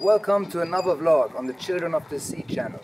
Welcome to another vlog on the Children of the Sea channel.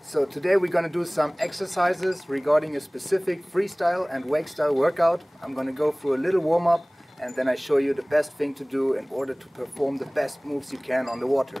So today we're going to do some exercises regarding a specific freestyle and wake style workout. I'm going to go through a little warm up and then I show you the best thing to do in order to perform the best moves you can on the water.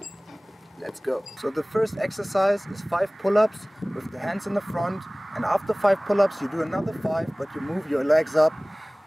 Let's go. So the first exercise is five pull-ups with the hands in the front and after five pull-ups you do another five but you move your legs up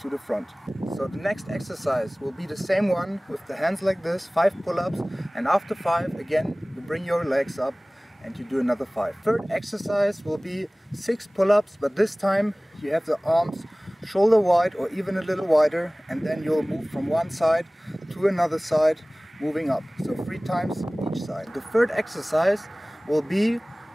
to the front. So the next exercise will be the same one with the hands like this, five pull-ups, and after five, again, you bring your legs up and you do another five. Third exercise will be six pull-ups, but this time you have the arms shoulder wide or even a little wider, and then you'll move from one side to another side, moving up. So three times each side. The third exercise will be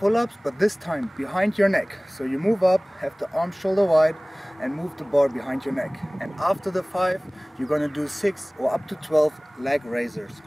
pull-ups, but this time behind your neck. So you move up, have the arm shoulder wide, and move the bar behind your neck. And after the five, you're gonna do six or up to 12 leg raisers.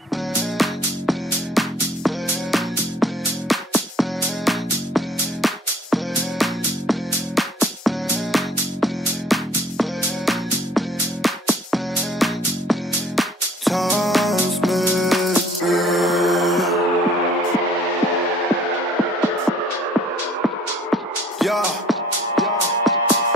ja.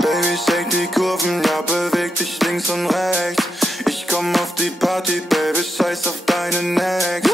Baby, shake die Kurven, ja, beweg dich links und rechts. Ich komm auf die Party, Baby, scheiß auf deinen Neck.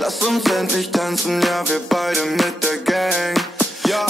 Lass uns endlich tanzen, ja, wir beide mit der Gang.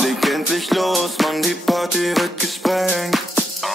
Leg endlich los, Mann, die Party wird gesprengt. I'm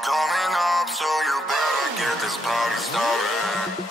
coming up, so you better get this party started.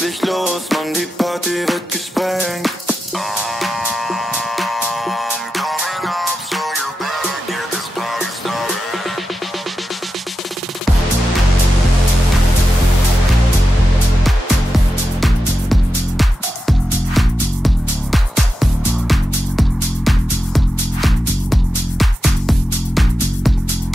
endlich los, Mann, die Party wird gesprengt.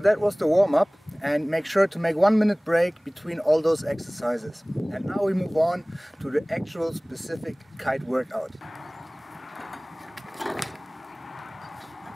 That was the warm-up and make sure to make one minute break between all those exercises. And now we move on to the actual specific kite workout.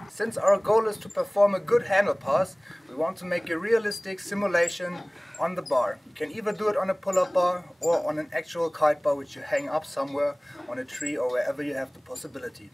Since our goal is to perform a good handle pass, we want to make a realistic simulation on the bar. You can either do it on a pull-up bar or on an actual kite bar which you hang up somewhere on a tree or wherever you have the possibility.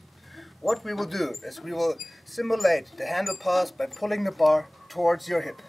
What we will do is we will simulate the handle pass by pulling the bar towards your hip.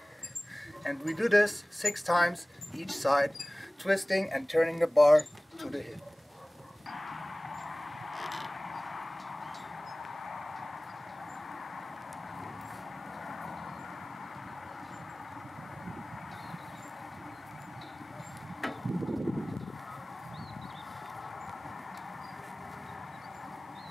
And we do this six times each side, twisting and turning the bar to the hip.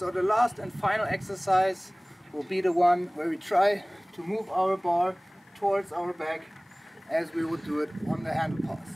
So the last and final exercise will be the one where we try to move our bar towards our back as we would do it on the handle pass.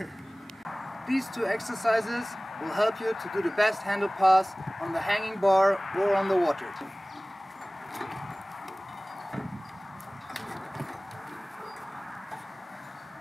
These two exercises will help you to do the best handle pass on the hanging bar or on the water.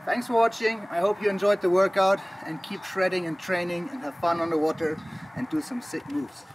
Thanks for watching. I hope you enjoyed the workout and keep shredding and training and have fun on the water and do some sick moves.